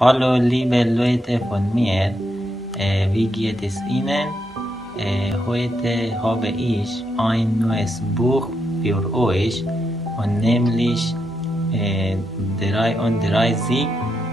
Hallo liebe Leute von mir, äh, wie geht es Ihnen? Äh, heute habe ich ein neues Buch für euch und nämlich äh, 33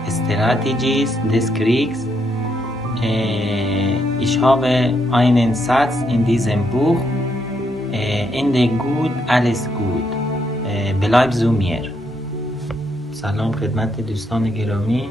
Strategies des Kriegs. Äh, ich habe einen Satz in diesem Buch, äh, Ende gut, alles gut. äh, bleib zu mir. سلام خدمت دوستان گرامی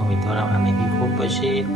امیدوارم همگی خوب باشید.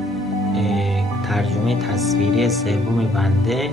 ترجمه تصویری سوم بنده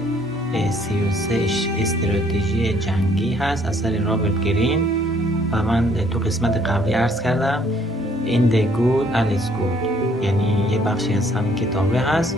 اه، 33 استراتژی جنگی هست اثر رابرت گرین. و من تو قسمت قبلی عرض کردم این the good Alice good. یعنی یه بخشی از همین کتابه هست.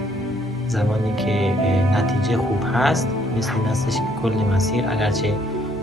زمانی که نتیجه خوب هست مثل این هستش که کل مسیر اگرچه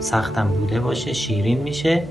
سختم بوده باشه شیرین میشه.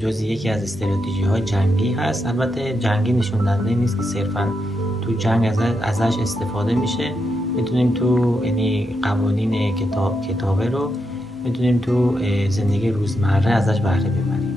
جز یکی از استراتژی های جنگی هست. البته جنگی نشون دهنده نیست که صرفا تو جنگ ازش, استفاده میشه. می‌تونیم تو یعنی قوانین کتاب کتابه رو می‌تونیم تو زندگی روزمره ازش بهره ببریم.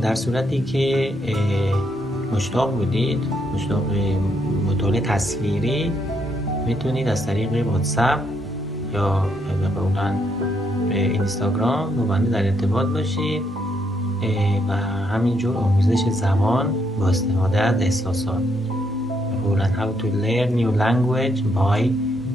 در صورتی که مشتاق بودید مشتاق مطالعه تصویری می‌تونید از طریق واتساپ یا به اینستاگرام با بنده در ارتباط باشید و همینجور آموزش زبان با استفاده از احساسات. قولن how to learn new language by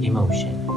emotion.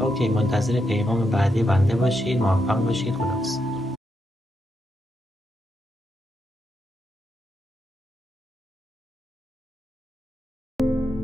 اوکی منتظر پیغام بعدی بنده باشید. موفق باشید. خلاص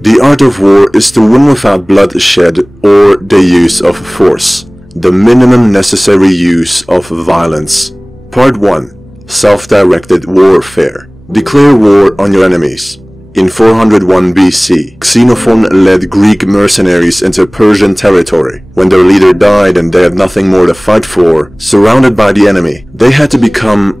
The art of war is to win without bloodshed or the use of force, the minimum necessary use of violence. Part 1 Self directed warfare. Declare war on your enemies. In 401 BC, Xenophon led Greek mercenaries into Persian territory. When their leader died and they had nothing more to fight for, surrounded by the enemy, they had to become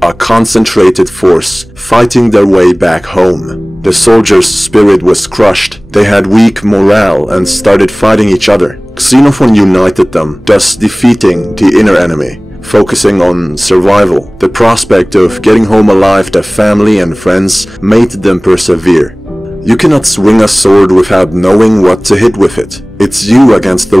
a concentrated force, fighting their way back home. The soldiers' spirit was crushed, they had weak morale and started fighting each other. Xenophon united them, thus defeating the inner enemy. Focusing on survival, the prospect of getting home alive to family and friends made them persevere. You cannot swing a sword without knowing what to hit with it. It's you against the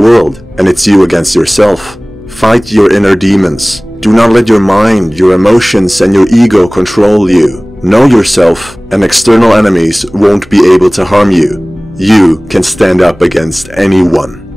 world, and it's you against yourself. Fight your inner demons. Do not let your mind, your emotions, and your ego control you. Know yourself, and external enemies won't be able to harm you. You can stand up against anyone.